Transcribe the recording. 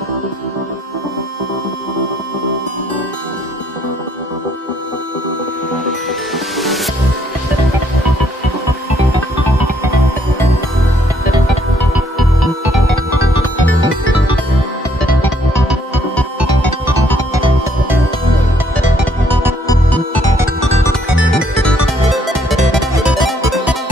Música